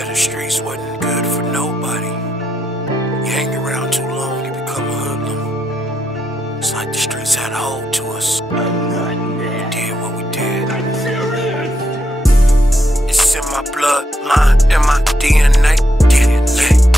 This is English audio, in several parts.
Yeah, the streets wasn't good for nobody. You hang around too long, you become a hoodlum. It's like the streets had a hold to us. We did what we did. It's in my bloodline, in my DNA.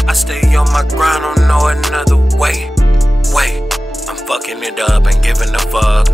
I stay on my grind, don't know another way. Way. I'm fucking it up and giving a fuck.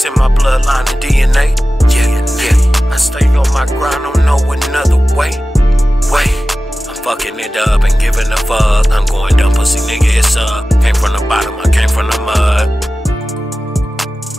It's in my bloodline and DNA. Yeah, yeah. I stay on my grind, don't know another way. Way. I'm fucking it up and giving a fuck. I'm going dumb, pussy nigga, it's up. Came from the bottom, I came from the mud.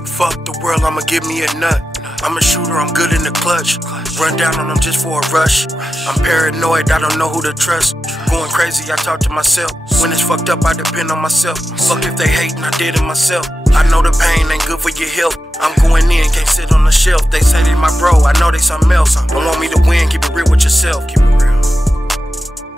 Fuck the world, I'ma give me a nut. I'm a shooter, I'm good in the clutch. Run down on them just for a rush. I'm paranoid, I don't know who to trust. Going crazy, I talk to myself. When it's fucked up, I depend on myself. Fuck if they hating, I did it myself. I know the pain ain't good for your health. I'm going in, can't sit on the shelf. They say they my bro, I know they something else. Don't want me to win, keep it real with yourself. Keep it real.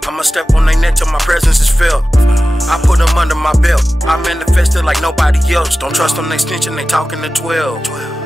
I'ma step on their neck till my presence is felt. I put them under my belt. I manifest it like nobody else. Don't trust them, they snitching, they talking to 12.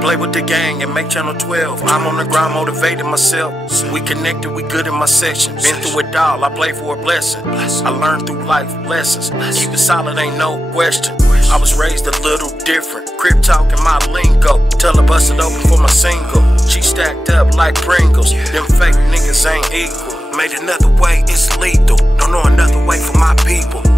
Play with the gang and make channel 12. I'm on the grind motivating myself. We connected, we good in my section. Been through it all, I play for a blessing. I learned through life lessons. Keep it solid, ain't no question. I was raised a little different. Crip talking my lingo. Tell her bust it open for my single. She stacked up like Pringles. Them fake niggas ain't equal. Made another way, it's lethal. Don't know another way for my people.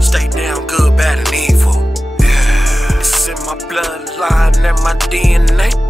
Stay down good, bad, and evil. It's in my bloodline and my DNA.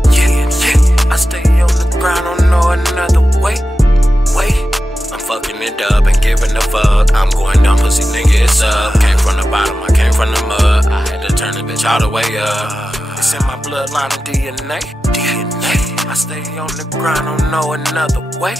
Fucking it up and giving a fuck. I'm going down, pussy nigga, it's up. Came from the bottom, I came from the mud. I had to turn the bitch all the way up. It's in my bloodline and DNA. DNA. I stay on the grind, don't know another way.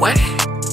Way.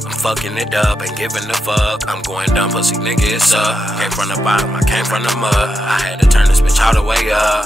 I'm fucking it up and giving a fuck. I'm going dumb, pussy nigga, it's up. Came from the bottom, I came from the mud. I had to turn this bitch all the way up.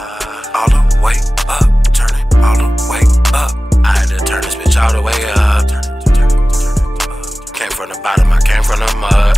All the way up, turn it all the way from the mud.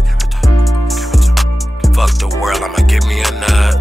Fuck the world, I'ma give me a nut.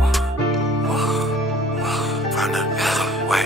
Find another way,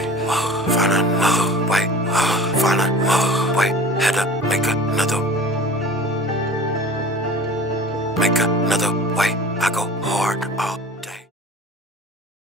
find another way, find another way. Had to make another make another way. I go hard all